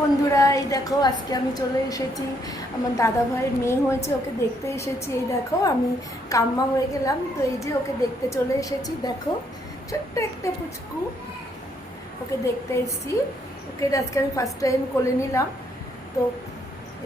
বন্ধুরা, এই দেখো আজকে আমি চলে এসেছি। আমার দাদা ভাইয়ের মেয়ে হয়েছে, ওকে দেখতে এসেছি। এই দেখো, আমি কাম্মা হয়ে গেলাম। তো এই যে ওকে দেখতে চলে এসেছি, দেখো, ছোট্ট একটা পুচকু। ওকে দেখতে এসেছি। ওকে আজকে আমি ফার্স্ট টাইম কোলে নিলাম। তো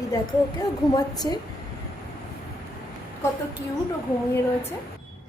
এই দেখো ওকে ঘুমাচ্ছে। কত কিউট ও ঘুমিয়ে রয়েছে।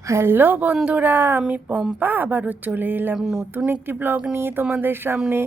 হ্যালো বন্ধুরা, আমি পম্পা। আবারও চলে এলাম নতুন একটি ব্লগ নিয়ে তোমাদের সামনে।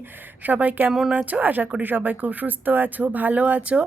সবাই কেমন আছো? আশা করি সবাই খুব সুস্থ আছো, ভালো আছো।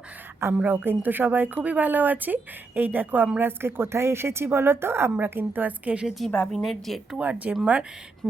আমরাও কিন্তু সবাই খুবই ভালো আছি। এই দেখো আমরা আজকে কোথায় এসেছি বলো তো? আমরা কিন্তু আজকে এসেছি বাবিনের জেঠু আর জেম্মার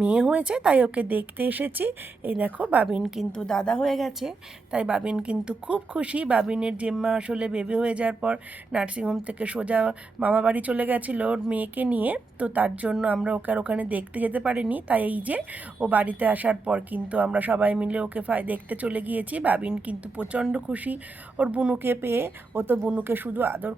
মেয়ে হয়েছে, তাই ওকে দেখতে এসেছি। এই দেখো বাবিন কিন্তু দাদা হয়ে গেছে, তাই বাবিন কিন্তু খুব খুশি। বাবিনের জেম্মা আসলে বেবি হয়ে যাওয়ার পর নার্সিংহোম থেকে সোজা মামা বাড়ি চলে গেছিল ওর মেয়েকে নিয়ে, তো তার জন্য আমরা ওকে আর ওখানে দেখতে যেতে পারিনি। তাই এই যে ও বাড়িতে আসার পর কিন্তু আমরা সবাই মিলে ওকে দেখতে চলে গিয়েছি। বাবিন কিন্তু প্রচণ্ড খুশি, ওর বুনুকে পেয়ে ও তো বনুকে শুধু আদর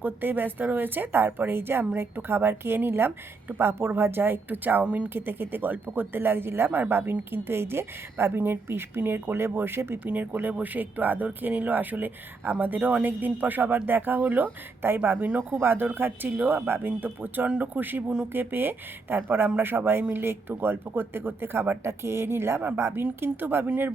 করতেই ব্যস্ত রয়েছে। তারপরে এই যে আমরা একটু খাবার খেয়ে নিলাম, একটু পাঁপড় ভাজা, একটু চাউমিন খেতে খেতে গল্প করতে লাগছিলাম। আর বাবিন কিন্তু এই যে বাবিনের পিসপিনের কোলে বসে, পিপিনের কোলে বসে একটু আদর খেয়ে নিল। আসলে আমাদেরও অনেক দিন পর সবার দেখা হলো, তাই বাবিনও খুব আদর খাচ্ছিল। বাবিন তো প্রচণ্ড খুশি বুনুকে পেয়ে। তারপর আমরা সবাই মিলে একটু গল্প করতে করতে খাবারটা খেয়ে নিলাম। আর বাবিন কিন্তু বাবিনের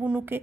বুনুকে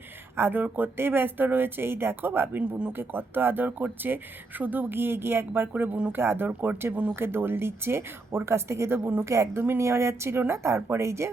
আদর করতেই ব্যস্ত রয়েছে। এই দেখো বাবিন বুনুকে কত আদর করছে, শুধু গিয়ে গিয়ে একবার করে বুনুকে আদর করছে, বুনুকে দোল দিচ্ছে। ওর কাছ থেকে তো বুনুকে একদমই নেওয়া যাচ্ছিল না। তারপর এই যে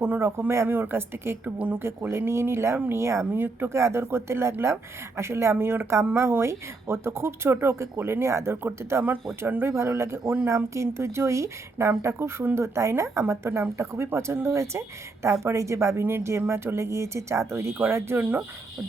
কোনো রকমে আমি ওর কাছ থেকে একটু বুনুকে কোলে নিয়ে নিলাম, নিয়ে আমিও একটু ওকে আদর করতে লাগলাম। আসলে আমি ওর কাম্মা হই, ও তো খুব ছোট, ওকে কোলে নিয়ে আদর করতে তো আমার প্রচণ্ডই ভালো লাগে। ওর নাম কিন্তু জয়ী, নামটা খুব সুন্দর, তাই না? আমার তো নামটা খুবই পছন্দ হয়েছে। তারপর এই যে বাবিনের জেম্মা চলে গিয়েছে চা তৈরি করার জন্য।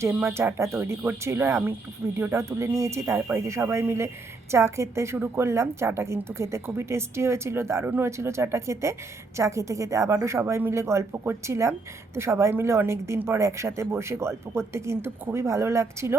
জেম্মা চাটা তৈরি করছিল, আমি ভিডিওটাও তুলে নিয়েছি তারপরে যে সবাই মিলে চা খেতে শুরু করলাম। চাটা কিন্তু খেতে খুবই টেস্টি হয়েছিল, দারুণ হয়েছিল চাটা খেতে। চা খেতে খেতে আবারও সবাই মিলে গল্প করছিলাম। তো সবাই মিলে অনেক দিন পর একসাথে বসে গল্প করতে কিন্তু খুবই ভালো লাগছিল।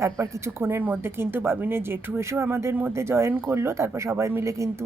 তারপর কিছুক্ষণের মধ্যে কিন্তু বাবিনের জেঠু এসেও আমাদের মধ্যে জয়েন করল। তারপর সবাই মিলে কিন্তু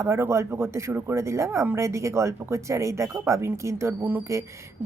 আবারও গল্প করতে শুরু করে দিলাম। আমরা এদিকে গল্প করছি আর এই দেখো বাবিন কিন্তু ওর বুনুকে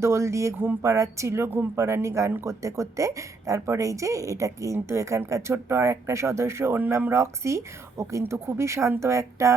দোল দিয়ে ঘুম পাড়াচ্ছিল, ঘুম পাড়ানি গান করতে করতে। তারপর এই যে এটা কিন্তু এখানকার ছোট্ট আর একটা সদস্য, ওর নাম রক্সি। ও কিন্তু খুবই শান্ত একটা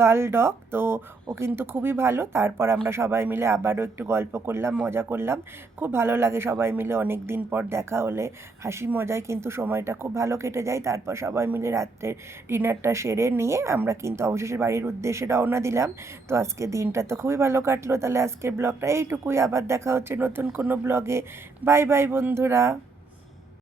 গার্ল ডগ, তো ও কিন্তু খুবই ভালো। তারপর আমরা সবাই মিলে আবারও একটু গল্প করলাম, মজা করলাম। খুব ভালো লাগে সবাই মিলে অনেক দিন পর দেখা হলে। হাসি মজায় কিন্তু সময়টা খুব ভালো কেটে যায়। তারপর সবাই মিলে রাত্রের ডিনারটা সেরে নিয়ে আমরা কিন্তু অবশেষে বাড়ির উদ্দেশ্যে রওনা দিলাম। তো আজকে দিনটা তো খুবই ভালো কাটলো। তাহলে আজকের ব্লগটা এইটুকুই। আবার দেখা হচ্ছে নতুন কোনো ব্লগে। বাই বাই বন্ধুরা।